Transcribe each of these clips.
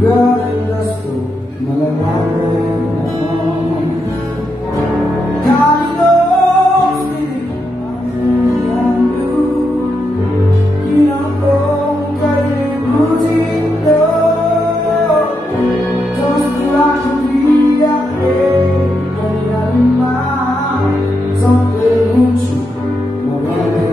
Girl in the school, my love,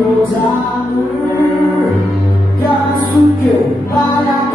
los amor, ya subió para